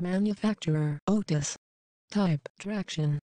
Manufacturer Otis. Type Traction.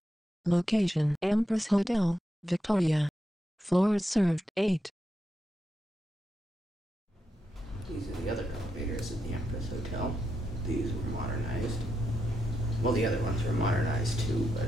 Location Empress Hotel, Victoria. Floors served 8. These are the other elevators at the Empress Hotel. These were modernized. Well, the other ones were modernized too, but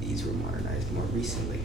these were modernized more recently.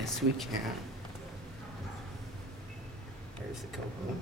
Yes, we can. There's the Coho.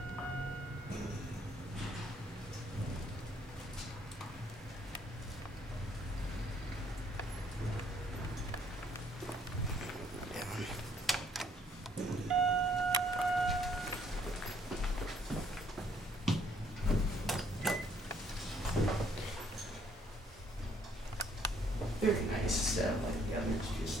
Very nice setup like the others, just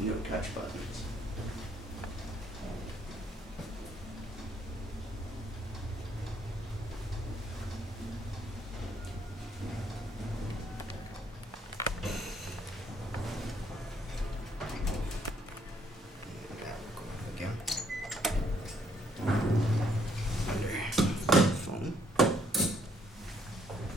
no touch buttons.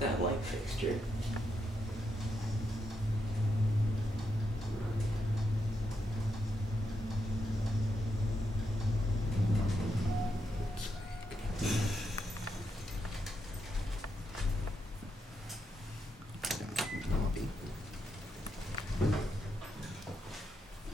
that light fixture.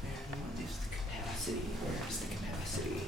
And what is the capacity? Where is the capacity?